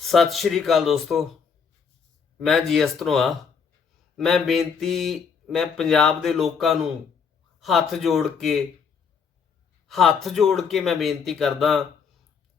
ਸਤਿ ਸ਼੍ਰੀ ਅਕਾਲ ਦੋਸਤੋ। ਮੈਂ ਜੀਐਸ ਧਨੋਆ। ਮੈਂ ਬੇਨਤੀ, ਮੈਂ ਪੰਜਾਬ ਦੇ ਲੋਕਾਂ ਨੂੰ ਹੱਥ ਜੋੜ ਕੇ, ਹੱਥ ਜੋੜ ਕੇ ਮੈਂ ਬੇਨਤੀ ਕਰਦਾ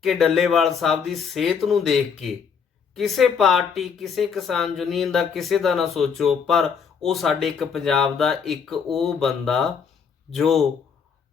ਕਿ ਡੱਲੇਵਾਲ ਸਾਹਿਬ ਦੀ ਸਿਹਤ ਨੂੰ ਦੇਖ ਕੇ ਕਿਸੇ ਪਾਰਟੀ, ਕਿਸੇ ਕਿਸਾਨ ਯੂਨੀਅਨ ਦਾ ਕਿਸੇ ਦਾ ਨਾ ਸੋਚੋ, ਪਰ ਉਹ ਸਾਡੇ ਇੱਕ ਪੰਜਾਬ ਦਾ ਇੱਕ ਉਹ ਬੰਦਾ ਜੋ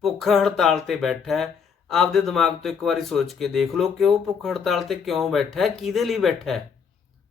ਭੁੱਖ ਹੜਤਾਲ ਤੇ ਬੈਠਾ ਹੈ। ਆਪਦੇ ਦਿਮਾਗ ਤੋਂ ਇੱਕ ਵਾਰੀ ਸੋਚ ਕੇ ਦੇਖ ਲਓ ਕਿ ਉਹ ਭੁੱਖ ਹੜਤਾਲ ਤੇ ਕਿਉਂ ਬੈਠਾ ਹੈ, ਕਿਹਦੇ ਲਈ ਬੈਠਾ ਹੈ?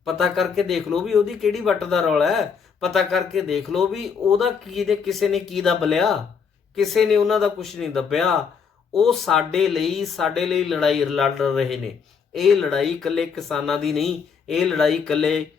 ਪਤਾ ਕਰਕੇ ਦੇਖ ਲਓ ਵੀ ਉਹਦੀ ਕਿਹੜੀ ਵੱਟ ਦਾ ਰੌਲਾ ਹੈ। ਪਤਾ ਕਰਕੇ ਦੇਖ ਲਓ ਵੀ ਉਹਦਾ ਕੀ ਦੇ, ਕਿਸੇ ਨੇ ਕੀ ਦਾ ਬਲਿਆ ਕਿਸੇ ਨੇ ਉਹਨਾਂ ਦਾ ਕੁਝ ਨਹੀਂ ਦੱਬਿਆ। ਉਹ ਸਾਡੇ ਲਈ ਸਾਡੇ ਲਈ ਲੜਾਈ ਲੜ ਰਹੇ ਨੇ। ਇਹ ਲੜਾਈ ਇਕੱਲੇ ਕਿਸਾਨਾਂ ਦੀ ਨਹੀਂ, ਇਹ ਲੜਾਈ ਇਕੱਲੇ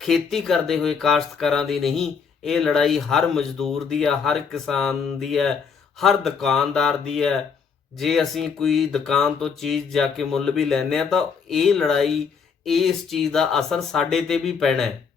ਖੇਤੀ ਕਰਦੇ ਹੋਏ ਕਾਸ਼ਤਕਾਰਾਂ ਦੀ ਨਹੀਂ। ਇਹ ਲੜਾਈ ਹਰ ਮਜ਼ਦੂਰ ਦੀ ਹੈ, ਹਰ ਕਿਸਾਨ ਦੀ ਹੈ, ਹਰ ਦੁਕਾਨਦਾਰ ਦੀ ਹੈ। ਜੇ ਅਸੀਂ ਕੋਈ ਦੁਕਾਨ ਤੋਂ ਚੀਜ਼ ਜਾ ਕੇ ਮੁੱਲ ਵੀ ਲੈਨੇ ਆ ਤਾਂ ਇਹ ਲੜਾਈ ਇਸ ਚੀਜ਼ ਦਾ ਅਸਰ ਸਾਡੇ ਤੇ ਵੀ ਪੈਣਾ ਹੈ,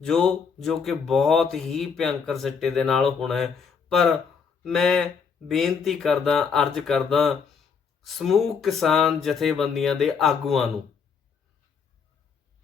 ਜੋ ਜੋ ਕਿ ਬਹੁਤ ਹੀ ਭਿਅੰਕਰ ਸਿੱਟੇ ਦੇ ਨਾਲ ਹੋਣਾ ਹੈ। ਪਰ ਮੈਂ ਬੇਨਤੀ ਕਰਦਾ, ਅਰਜ਼ ਕਰਦਾ ਸਮੂਹ ਕਿਸਾਨ ਜਥੇਬੰਦੀਆਂ ਦੇ ਆਗੂਆਂ ਨੂੰ,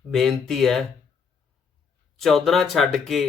ਬੇਨਤੀ ਹੈ ਚੌਧਰਾ ਛੱਡ ਕੇ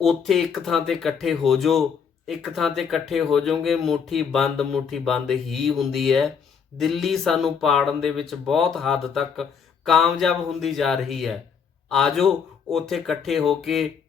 ਉੱਥੇ ਇੱਕ ਥਾਂ ਤੇ ਇਕੱਠੇ ਹੋ ਜਾਓ ਇੱਕ ਥਾਂ ਤੇ ਇਕੱਠੇ ਹੋ ਜਾਓਗੇ, ਮੁਠੀ ਬੰਦ ਮੁਠੀ ਬੰਦ ਹੀ ਹੁੰਦੀ ਹੈ। ਦਿੱਲੀ ਸਾਨੂੰ ਪਾੜਨ ਦੇ ਵਿੱਚ ਬਹੁਤ ਹੱਦ ਤੱਕ ਕਾਮਯਾਬ ਹੁੰਦੀ ਜਾ ਰਹੀ ਹੈ। ਆਜੋ, ਉੱਥੇ ਇਕੱਠੇ ਹੋ ਕੇ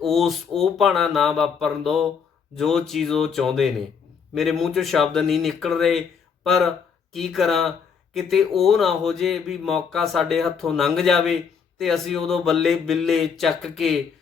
ਉਸ ਉਹ ਭਾਣਾ ਨਾ ਵਾਪਰਨ ਦੋ, ਜੋ ਚੀਜ਼ ਉਹ ਚਾਹੁੰਦੇ ਨੇ। ਮੇਰੇ ਮੂੰਹ ਚੋਂ ਸ਼ਬਦ ਨਹੀਂ ਨਿਕਲ ਰਹੇ, ਪਰ ਕੀ ਕਰਾਂ? ਕਿਤੇ ਉਹ ਨਾ ਹੋ ਜੇ ਵੀ ਮੌਕਾ ਸਾਡੇ ਹੱਥੋਂ ਲੰਘ ਜਾਵੇ ਤੇ ਅਸੀਂ ਉਦੋਂ ਬੱਲੇ ਬਿੱਲੇ ਚੱਕ ਕੇ,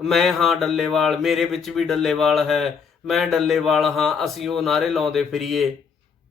ਮੈਂ ਹਾਂ ਡੱਲੇਵਾਲ, ਮੇਰੇ ਵਿੱਚ ਵੀ ਡੱਲੇਵਾਲ ਹੈ। ਮੈਂ ਡੱਲੇਵਾਲ ਹਾਂ, ਅਸੀਂ ਉਹ ਨਾਰੇ ਲਾਉਂਦੇ ਫਿਰੀਏ।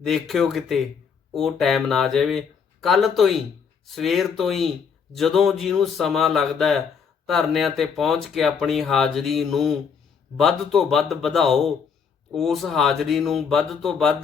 ਦੇਖਿਓ ਕਿਤੇ ਉਹ ਟਾਈਮ ਨਾ ਆ ਜਾਵੇ। ਕੱਲ ਤੋਂ ਹੀ, ਸਵੇਰ ਤੋਂ ਹੀ, ਜਦੋਂ ਜਿਹਨੂੰ ਸਮਾਂ ਲੱਗਦਾ ਧਰਨਿਆਂ ਤੇ ਪਹੁੰਚ ਕੇ ਆਪਣੀ ਹਾਜ਼ਰੀ ਨੂੰ ਵੱਧ ਤੋਂ ਵੱਧ ਵਧਾਓ। ਉਸ ਹਾਜ਼ਰੀ ਨੂੰ ਵੱਧ ਤੋਂ ਵੱਧ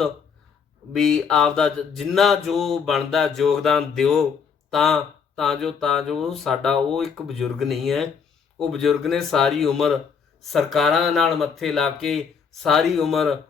ਵੀ ਆਪਦਾ ਜ- ਜਿੰਨਾ ਜੋ ਬਣਦਾ ਯੋਗਦਾਨ ਦਿਓ, ਤਾਂ ਤਾਂ ਜੋ ਤਾਂ ਜੋ ਸਾਡਾ ਉਹ ਇੱਕ ਬਜ਼ੁਰਗ ਨਹੀਂ ਹੈ। ਉਹ ਬਜ਼ੁਰਗ ਨੇ ਸਾਰੀ ਉਮਰ ਸਰਕਾਰਾਂ ਨਾਲ ਮੱਥੇ ਲਾ ਕੇ ਸਾਰੀ ਉਮਰ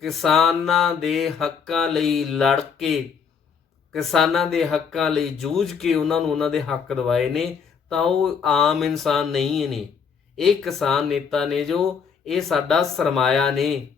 ਕਿਸਾਨਾਂ ਦੇ ਹੱਕਾਂ ਲਈ ਲੜ ਕੇ, ਕਿਸਾਨਾਂ ਦੇ ਹੱਕਾਂ ਲਈ ਜੂਝ ਕੇ ਉਹਨਾਂ ਨੂੰ ਉਹਨਾਂ ਦੇ ਹੱਕ ਦਿਵਾਏ ਨੇ, ਤਾਂ ਉਹ ਆਮ ਇਨਸਾਨ ਨਹੀਂ ਨੇ। ਇਹ ਕਿਸਾਨ ਨੇਤਾ ਨੇ ਜੋ ਇਹ ਸਾਡਾ ਸਰਮਾਇਆ ਨੇ।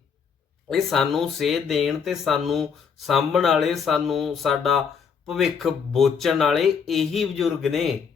ਇਹ ਸਾਨੂੰ ਸੇਧ ਦੇਣ ਤੇ ਸਾਨੂੰ ਸਾਂਭਣ ਵਾਲੇ, ਸਾਨੂੰ ਸਾਡਾ ਭਵਿੱਖ ਬੋਚਣ ਵਾਲੇ ਇਹੀ ਬਜ਼ੁਰਗ ਨੇ।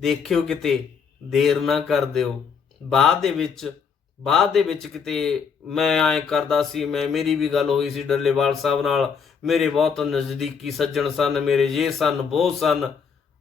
ਦੇਖਿਓ ਕਿਤੇ ਦੇਰ ਨਾ ਕਰ ਦਿਓ। ਬਾਅਦ ਦੇ ਵਿੱਚ ਬਾਅਦ ਦੇ ਵਿੱਚ ਕਿਤੇ ਮੈਂ ਐਂ ਕਰਦਾ ਸੀ, ਮੈਂ, ਮੇਰੀ ਵੀ ਗੱਲ ਹੋਈ ਸੀ ਡੱਲੇਵਾਲ ਸਾਹਿਬ ਨਾਲ, ਮੇਰੇ ਬਹੁਤ ਨਜ਼ਦੀਕੀ ਸੱਜਣ ਸਨ, ਮੇਰੇ ਜੇ ਸਨ ਬਹੁਤ ਸਨ।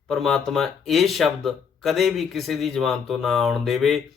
ਪਰਮਾਤਮਾ ਇਹ ਸ਼ਬਦ ਕਦੇ ਵੀ ਕਿਸੇ ਦੀ ਜ਼ੁਬਾਨ ਤੋਂ ਨਾ ਆਉਣ ਦੇਵੇ।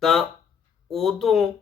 ਤਾਂ ਉਦੋਂ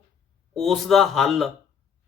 ਉਸ ਦਾ ਹੱਲ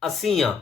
ਅਸੀਂ ਆ।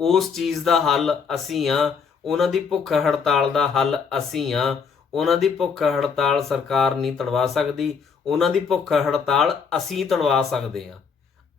ਉਸ ਚੀਜ਼ ਦਾ ਹੱਲ ਅਸੀਂ ਆ। ਉਹਨਾਂ ਦੀ ਭੁੱਖ ਹੜਤਾਲ ਦਾ ਹੱਲ ਅਸੀਂ ਆ। ਉਹਨਾਂ ਦੀ ਭੁੱਖ ਹੜਤਾਲ ਸਰਕਾਰ ਨਹੀਂ ਤੜਵਾ ਸਕਦੀ। ਉਹਨਾਂ ਦੀ ਭੁੱਖ ਹੜਤਾਲ ਅਸੀਂ ਤੜਵਾ ਸਕਦੇ ਹਾਂ।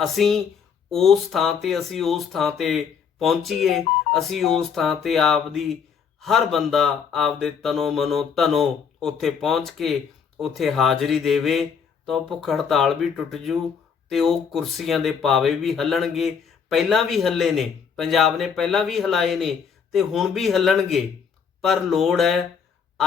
ਅਸੀਂ ਉਸ ਥਾਂ ਤੇ, ਅਸੀਂ ਉਸ ਥਾਂ ਤੇ ਪਹੁੰਚੀਏ, ਅਸੀਂ ਉਸ ਥਾਂ ਤੇ ਆਪਦੀ ਹਰ ਬੰਦਾ ਆਪਦੇ ਤਨੋ ਮਨੋ ਤਨੋ ਉੱਥੇ ਪਹੁੰਚ ਕੇ ਉੱਥੇ ਹਾਜ਼ਰੀ ਦੇਵੇ ਤਾਂ ਉਹ ਭੁੱਖ ਹੜਤਾਲ ਵੀ ਟੁੱਟ ਜੂ ਤੇ ਉਹ ਕੁਰਸੀਆਂ ਦੇ ਪਾਵੇ ਵੀ ਹੱਲਣਗੇ। ਪਹਿਲਾਂ ਵੀ ਹੱਲੇ ਨੇ, ਪੰਜਾਬ ਨੇ ਪਹਿਲਾਂ ਵੀ ਹਲਾਏ ਨੇ ਤੇ ਹੁਣ ਵੀ ਹੱਲਣਗੇ। ਪਰ ਲੋੜ ਹੈ,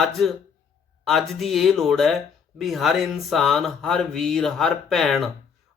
ਅੱਜ ਅੱਜ ਦੀ ਇਹ ਲੋੜ ਹੈ ਵੀ ਹਰ ਇਨਸਾਨ, ਹਰ ਵੀਰ, ਹਰ ਭੈਣ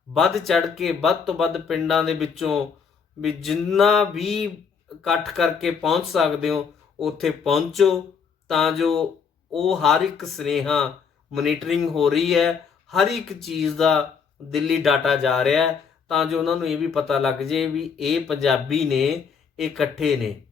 ਵੱਧ ਚੜ ਕੇ, ਵੱਧ ਤੋਂ ਵੱਧ ਪਿੰਡਾਂ ਦੇ ਵਿੱਚੋਂ ਵੀ ਜਿੰਨਾ ਵੀ ਇਕੱਠ ਕਰਕੇ ਪਹੁੰਚ ਸਕਦੇ ਹੋ, ਉੱਥੇ ਪਹੁੰਚੋ ਤਾਂ ਜੋ ਉਹ ਹਰ ਇੱਕ ਸੁਨੇਹਾ ਮੋਨੀਟਰਿੰਗ ਹੋ ਰਹੀ ਹੈ, ਹਰ ਇੱਕ ਚੀਜ਼ ਦਾ ਦਿੱਲੀ ਡਾਟਾ ਜਾ ਰਿਹਾ ਹੈ, ਤਾਂ ਜੋ ਉਹਨਾਂ ਨੂੰ ਇਹ ਵੀ ਪਤਾ ਲੱਗ ਜੇ ਵੀ ਇਹ ਪੰਜਾਬੀ ਨੇ, ਇਹ ਇਕੱਠੇ ਨੇ।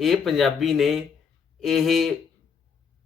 ਇਹ ਪੰਜਾਬੀ ਨੇ, ਇਹ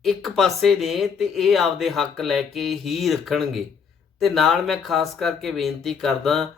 ਇੱਕ ਪਾਸੇ ਨੇ ਤੇ ਇਹ ਆਪਦੇ ਹੱਕ ਲੈ ਕੇ ਹੀ ਰੱਖਣਗੇ। ਤੇ ਨਾਲ ਮੈਂ ਖਾਸ ਕਰਕੇ ਬੇਨਤੀ ਕਰਦਾ,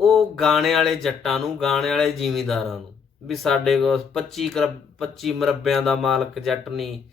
ਉਹ ਗਾਣੇ ਵਾਲੇ ਜੱਟਾਂ ਨੂੰ, ਗਾਣੇ ਵਾਲੇ ਜ਼ਿਮੀਂਦਾਰਾਂ ਨੂੰ, ਵੀ ਸਾਡੇ ਕੋਲ 25 ਕਰਬ- 25 ਮਰੱਬਿਆਂ ਦਾ ਮਾਲਕ ਜੱਟ ਨਹੀਂ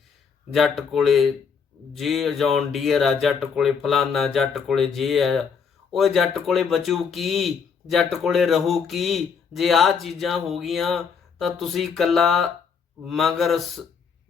ਜੱਟ ਕੋਲੇ ਜੇ ਜੌਨ ਡੀਅਰ ਆ, ਜੱਟ ਕੋਲੇ ਫਲਾਨਾ, ਜੱਟ ਕੋਲੇ ਜੇ ਆ ਉਹ ਜੱਟ ਕੋਲੇ ਬਚੂ ਕੀ? ਜੱਟ ਕੋਲੇ ਰਹੂ ਕੀ? ਜੇ ਆ ਚੀਜ਼ਾਂ ਹੋ ਗਈਆਂ, ਤਾਂ ਤੁਸੀਂ ਇਕੱਲਾ ਮਗਰ ਸ-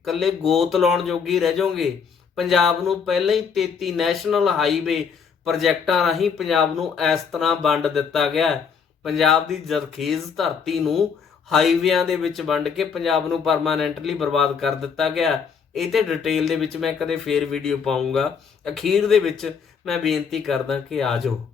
ਕੱਲੇ ਗੋਤ ਲਾਉਣ ਜੋਗੀ ਰਹਿ ਜਾਓਗੇ। ਪੰਜਾਬ ਨੂੰ ਪਹਿਲਾਂ ਹੀ 33 ਨੈਸ਼ਨਲ ਹਾਈਵੇ ਪ੍ਰੋਜੈਕਟਾਂ ਰਾਹੀਂ ਪੰਜਾਬ ਨੂੰ ਇਸ ਤਰ੍ਹਾਂ ਵੰਡ ਦਿੱਤਾ ਗਿਆ ਪੰਜਾਬ ਦੀ ਜ਼ਰਖੀਜ਼ ਧਰਤੀ ਨੂੰ ਹਾਈਵੇਆਂ ਦੇ ਵਿੱਚ ਵੰਡ ਕੇ ਪੰਜਾਬ ਨੂੰ ਪਰਮਾਨੈਂਟਲੀ ਬਰਬਾਦ ਕਰ ਦਿੱਤਾ ਗਿਆ ਇਹ ਤੇ ਡਿਟੇਲ ਦੇ ਵਿੱਚ ਮੈਂ ਕਦੇ ਫੇਰ ਵੀਡੀਓ ਪਾਉਂਗਾ ਅਖੀਰ ਦੇ ਵਿੱਚ ਮੈਂ ਬੇਨਤੀ ਕਰਦਾ ਕਿ ਆ ਜਾਓ।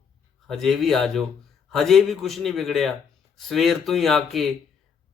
ਹਜੇ ਵੀ ਆ ਜਾਓ। ਹਜੇ ਵੀ ਕੁਝ ਨਹੀਂ ਵਿਗੜਿਆ। ਸਵੇਰ ਤੋਂ ਹੀ ਆ ਕੇ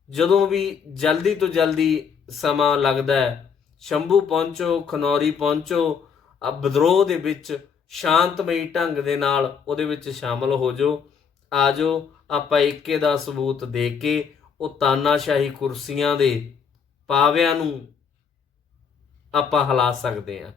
ਜਦੋਂ ਵੀ ਜਲਦੀ ਤੋਂ ਜਲਦੀ ਸਮਾਂ ਲੱਗਦਾ ਹੈ। ਸ਼ੰਭੂ ਪਹੁੰਚੋ, ਖਨੌਰੀ ਪਹੁੰਚੋ। ਆ ਵਿਦਰੋਹ ਦੇ ਵਿੱਚ ਸ਼ਾਂਤਮਈ ਢੰਗ ਦੇ ਨਾਲ ਉਹਦੇ ਵਿੱਚ ਸ਼ਾਮਲ ਹੋ ਜਾਓ। ਆ ਜਾਓ, ਆਪਾਂ ਏਕੇ ਦਾ ਸਬੂਤ ਦੇ ਕੇ ਉਹ ਤਾਨਾਸ਼ਾਹੀ ਕੁਰਸੀਆਂ ਦੇ ਪਾਵਿਆਂ ਨੂੰ ਆਪਾਂ ਹਿਲਾ ਸਕਦੇ ਹਾਂ।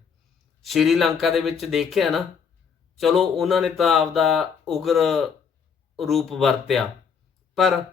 ਸ਼੍ਰੀਲੰਕਾ ਦੇ ਵਿੱਚ ਦੇਖਿਆ ਨਾ, ਚਲੋ ਉਹਨਾਂ ਨੇ ਤਾਂ ਆਪਦਾ ਉਗਰ ਰੂਪ ਵਰਤਿਆ, ਪਰ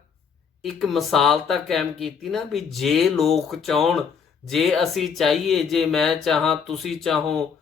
ਇੱਕ ਮਿਸਾਲ ਤਾਂ ਕਾਇਮ ਕੀਤੀ ਨਾ ਵੀ ਜੇ ਲੋਕ ਚਾਹਣ, ਜੇ ਅਸੀਂ ਚਾਹੀਏ, ਜੇ ਮੈਂ ਚਾਹਾਂ, ਤੁਸੀਂ ਚਾਹੋ,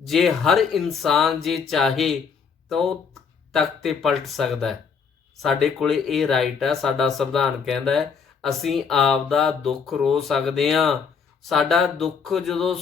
ਜੇ ਹਰ ਇਨਸਾਨ ਜੇ ਚਾਹੇ, ਤਾਂ ਉਹ ਤਖਤ ਤੇ ਪਲਟ ਸਕਦਾ ਹੈ। ਸਾਡੇ ਕੋਲੇ ਇਹ ਰਾਈਟ ਹੈ ਸਾਡਾ ਸੰਵਿਧਾਨ ਕਹਿੰਦਾ ਹੈ, ਅਸੀਂ ਆਪ ਦਾ ਦੁੱਖ ਰੋ ਸਕਦੇ ਹਾਂ। ਸਾਡਾ ਦੁੱਖ ਜਦੋਂ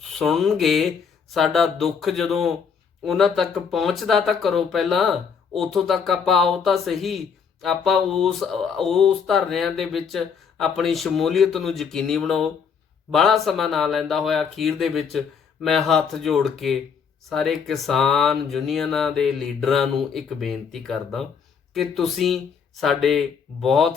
ਸੁਣਨਗੇ, ਸਾਡਾ ਦੁੱਖ ਜਦੋਂ ਉਹਨਾਂ ਤੱਕ ਪਹੁੰਚਦਾ ਤਾਂ ਕਰੋ ਪਹਿਲਾਂ, ਉਥੋਂ ਤੱਕ ਆਪਾਂ ਆਓ ਤਾਂ ਸਹੀ। ਆਪਾਂ ਉਸ ਉਸ ਧਰਨਿਆਂ ਦੇ ਵਿੱਚ ਆਪਣੀ ਸ਼ਮੂਲੀਅਤ ਨੂੰ ਯਕੀਨੀ ਬਣਾਓ। ਬਾਹਲਾ ਸਮਾਂ ਨਾ ਲੈਂਦਾ ਹੋਇਆ ਅਖੀਰ ਦੇ ਵਿੱਚ ਮੈਂ ਹੱਥ ਜੋੜ ਕੇ ਸਾਰੇ ਕਿਸਾਨ ਯੂਨੀਅਨਾਂ ਦੇ ਲੀਡਰਾਂ ਨੂੰ ਇੱਕ ਬੇਨਤੀ ਕਰਦਾ ਕਿ ਤੁਸੀਂ ਸਾਡੇ ਬਹੁਤ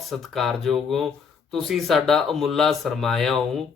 ਸਤਿਕਾਰਯੋਗ ਹੋ, ਤੁਸੀਂ ਸਾਡਾ ਅਮੁੱਲਾ ਸਰਮਾਇਆ ਹੋ।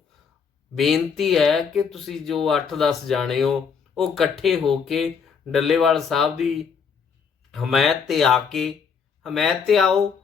ਬੇਨਤੀ ਹੈ ਕਿ ਤੁਸੀਂ ਜੋ 8-10 ਜਾਣੇ ਹੋ, ਉਹ ਇਕੱਠੇ ਹੋ ਕੇ ਡੱਲੇਵਾਲ ਸਾਹਿਬ ਦੀ ਹਮਾਇਤ ਤੇ ਆ ਕੇ ਹਮਾਇਤ ਤੇ ਆਓ,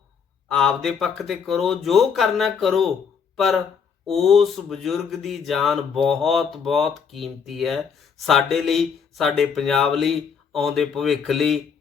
ਆਪਦੇ ਪੱਖ ਤੇ ਕਰੋ, ਜੋ ਕਰਨਾ ਕਰੋ, ਪਰ ਉਸ ਬਜ਼ੁਰਗ ਦੀ ਜਾਨ ਬਹੁਤ ਬਹੁਤ ਕੀਮਤੀ ਹੈ। ਸਾਡੇ ਲਈ, ਸਾਡੇ ਪੰਜਾਬ ਲਈ, ਆਉਂਦੇ ਭਵਿੱਖ ਲਈ,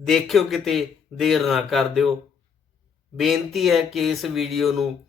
ਦੇਖਿਓ ਕਿਤੇ ਦੇਰ ਨਾ ਕਰ ਦਿਓ। ਬੇਨਤੀ ਹੈ ਕਿ ਇਸ ਵੀਡੀਓ ਨੂੰ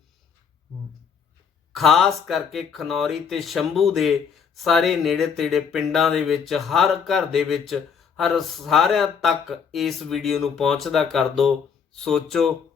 ਖਾਸ ਕਰਕੇ ਖਨੌਰੀ ਤੇ ਸ਼ੰਭੂ ਦੇ ਸਾਰੇ ਨੇੜੇ ਤੇੜੇ ਪਿੰਡਾਂ ਦੇ ਵਿੱਚ, ਹਰ ਘਰ ਦੇ ਵਿੱਚ ਹਰ ਸਾਰਿਆਂ ਤੱਕ ਇਸ ਵੀਡੀਓ ਨੂੰ ਪਹੁੰਚਦਾ ਕਰ ਦਿਓ ਸੋਚੋ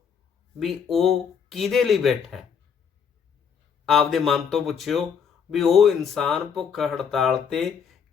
ਵੀ ਉਹ ਕਿਹਦੇ ਲਈ ਬੈਠਾ ਹੈ। ਆਪਦੇ ਮਨ ਤੋਂ ਪੁੱਛਿਓ ਵੀ ਉਹ ਇਨਸਾਨ ਭੁੱਖ ਹੜਤਾਲ ਤੇ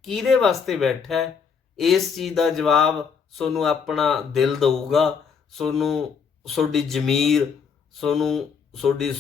ਕਿਹਦੇ ਵਾਸਤੇ ਬੈਠਾ ਹੈ। ਇਸ ਚੀਜ਼ ਦਾ ਜਵਾਬ ਤੁਹਾਨੂੰ ਆਪਣਾ ਦਿਲ ਦਊਗਾ। ਤੁਹਾਨੂੰ ਤੁਹਾਡੀ ਜ਼ਮੀਰ ਤੁਹਾਨੂੰ ਤੁਹਾਡੀ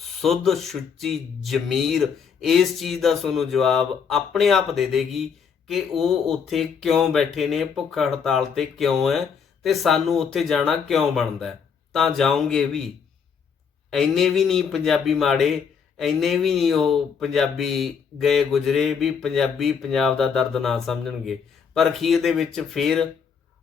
ਸੁੱਧ ਸੁੱਚੀ ਜ਼ਮੀਰ ਇਸ ਚੀਜ਼ ਦਾ ਤੁਹਾਨੂੰ ਜਵਾਬ ਆਪਣੇ ਆਪ ਦੇ ਦੇਗੀ। ਕਿ ਉਹ ਉੱਥੇ ਕਿਉਂ ਬੈਠੇ ਨੇ, ਭੁੱਖ ਹੜਤਾਲ ਤੇ ਕਿਉਂ ਹੈ ਤੇ ਸਾਨੂੰ ਉੱਥੇ ਜਾਣਾ ਕਿਉਂ ਬਣਦਾ ਤਾਂ ਜਾਓਗੇ ਵੀ। ਐਨੇ ਵੀ ਨਹੀਂ ਪੰਜਾਬੀ ਮਾੜੇ ਐਨੇ ਵੀ ਨਹੀਂ ਉਹ ਪੰਜਾਬੀ ਗਏ ਗੁਜਰੇ ਵੀ ਪੰਜਾਬੀ ਪੰਜਾਬ ਦਾ ਦਰਦ ਨਾ ਸਮਝਣਗੇ। ਪਰ ਖੀਰ ਦੇ ਵਿੱਚ ਫੇਰ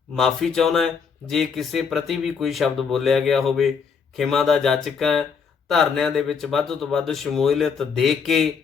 ਮਾਫੀ ਚਾਹੁੰਦਾ ਜੇ ਕਿਸੇ ਪ੍ਰਤੀ ਵੀ ਕੋਈ ਸ਼ਬਦ ਬੋਲਿਆ ਗਿਆ ਹੋਵੇ, ਖਿਮਾ ਦਾ ਜਾਚਕ ਹੈ, ਧਰਨਿਆਂ ਦੇ ਵਿੱਚ ਵੱਧ ਤੋਂ ਵੱਧ ਸ਼ਮੂਲੀਅਤ ਦੇ ਕੇ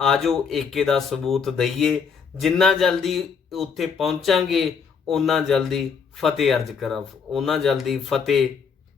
ਆਜੋ, ਏਕੇ ਦਾ ਸਬੂਤ ਦਈਏ। ਜਿੰਨਾ ਜਲਦੀ ਉੱਥੇ ਪਹੁੰਚਾਂਗੇ ਉਨਾ ਜਲਦੀ ਫਤਿਹ ਅਰਜ ਕਰਾਂ ਉਨਾ ਜਲਦੀ ਫਤਿਹ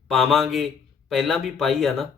ਪਾਵਾਂਗੇ। ਪਹਿਲਾਂ ਵੀ ਪਾਈ ਆ ਨਾ,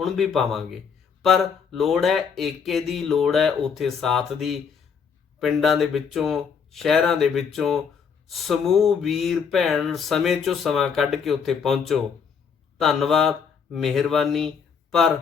ਹੁਣ ਵੀ ਪਾਵਾਂਗੇ। ਪਰ ਲੋੜ ਹੈ, ਏਕੇ ਦੀ ਲੋੜ ਹੈ, ਉੱਥੇ ਸਾਥ ਦੀ। ਪਿੰਡਾਂ ਦੇ ਵਿੱਚੋਂ, ਸ਼ਹਿਰਾਂ ਦੇ ਵਿੱਚੋਂ ਸਮੂਹ ਵੀਰ ਭੈਣ ਸਮੇਂ ਚੋਂ ਸਮਾਂ ਕੱਢ ਕੇ ਉੱਥੇ ਪਹੁੰਚੋ। ਧੰਨਵਾਦ, ਮਿਹਰਬਾਨੀ, ਪਰ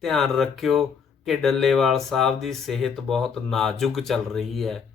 ਧਿਆਨ ਰੱਖਿਓ ਕਿ ਡੱਲੇਵਾਲ ਸਾਹਿਬ ਦੀ ਸਿਹਤ ਬਹੁਤ ਨਾਜ਼ੁਕ ਚੱਲ ਰਹੀ ਹੈ।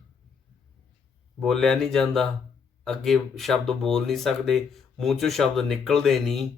ਬੋਲਿਆ ਨਹੀਂ ਜਾਂਦਾ। ਅੱਗੇ ਸ਼ਬਦ ਬੋਲ ਨਹੀਂ ਸਕਦੇ। ਮੂੰਹ ਚੋਂ ਸ਼ਬਦ ਨਿਕਲਦੇ ਨਹੀਂ।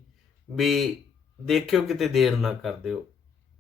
ਵੀ ਦੇਖਿਓ ਕਿਤੇ ਦੇਰ ਨਾ ਕਰ ਦਿਓ।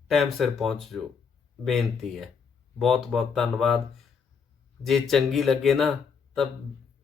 ਟਾਈਮ ਸਿਰ ਪਹੁੰਚ ਜਾਓ। ਬੇਨਤੀ ਹੈ। ਬਹੁਤ ਬਹੁਤ ਧੰਨਵਾਦ। ਜੇ ਚੰਗੀ ਲੱਗੇ ਨਾ, ਤਾਂ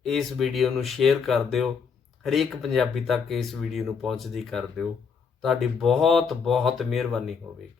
ਇਸ ਵੀਡੀਓ ਨੂੰ ਸ਼ੇਅਰ ਕਰ ਦਿਓ। ਹਰੇਕ ਪੰਜਾਬੀ ਤੱਕ ਇਸ ਵੀਡੀਓ ਨੂੰ ਪਹੁੰਚਦੀ ਕਰ ਦਿਓ। ਤੁਹਾਡੀ ਬਹੁਤ ਬਹੁਤ ਮਿਹਰਬਾਨੀ ਹੋਵੇਗੀ।